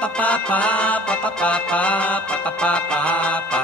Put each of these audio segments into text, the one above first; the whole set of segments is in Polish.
pa pa pa pa pa pa pa pa pa pa pa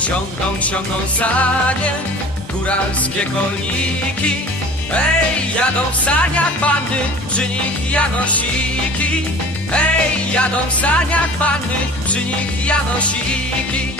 Ciągną, ciągną sanie góralskie kolniki Ej, jadą w saniach panny, przy nich Janosiki. Ej, jadą w saniach panny, przy nich Janosiki.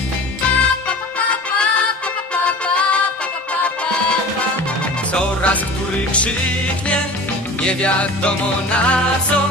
Coraz który krzyknie, nie wiadomo na co.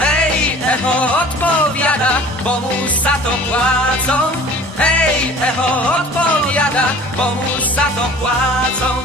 Ej, echo odpowiada, bo mu za to płacą. Hej, echo odpowiada, bo mu za to płacą.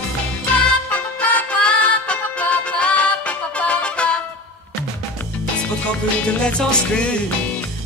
Spod kopyt lecą skry,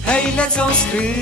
hej, lecą skry.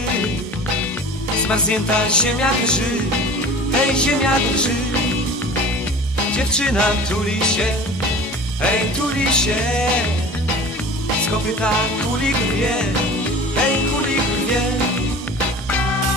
Zmarznięta ziemia drży, hej, ziemia drży. Dziewczyna tuli się, hej, tuli się. Z kopyta kuli grwie, hej, kuli grwie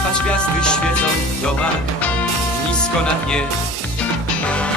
choć gwiazdy świecą w domach nisko na dnie.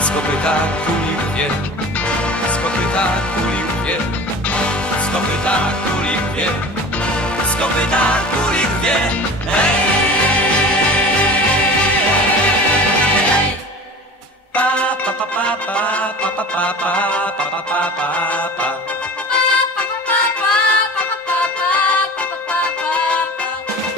Z kopyta kuli rwie, z kopyta kuli rwie, z kopyta królik wie, z kopyta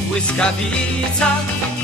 błyskawica.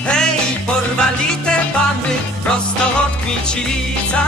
Hej, porwali te panny prosto od Kmicica.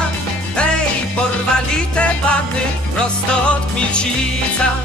Hej, porwali te panny prosto od Kmicica.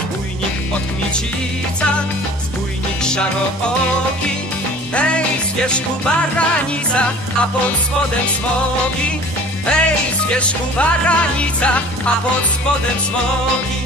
Zbójnik od Kmicica, zbójnik szarooki. Hej, z wierzchu baranica, a pod spodem smogi. Hej, z wierzchu baranica, a pod spodem smogi.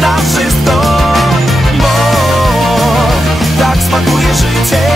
na wszystko Bo tak smakuje życie.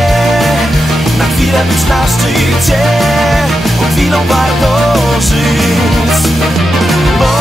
Na chwilę być na szczycie Bo chwilą warto żyć. Bo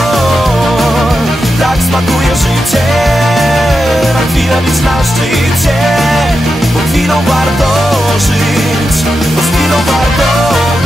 tak smakuje życie. Na chwilę być na szczycie Bo chwilą warto żyć. Bo chwilą warto żyć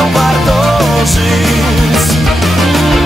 mną warto żyć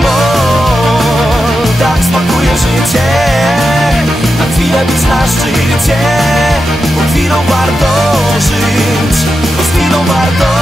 Bo tak smakuje życie. Na chwilę być na szczycie Bo chwilą warto żyć Bo z chwilą warto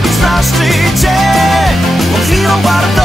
być nasz dzień. Pod chwilą warto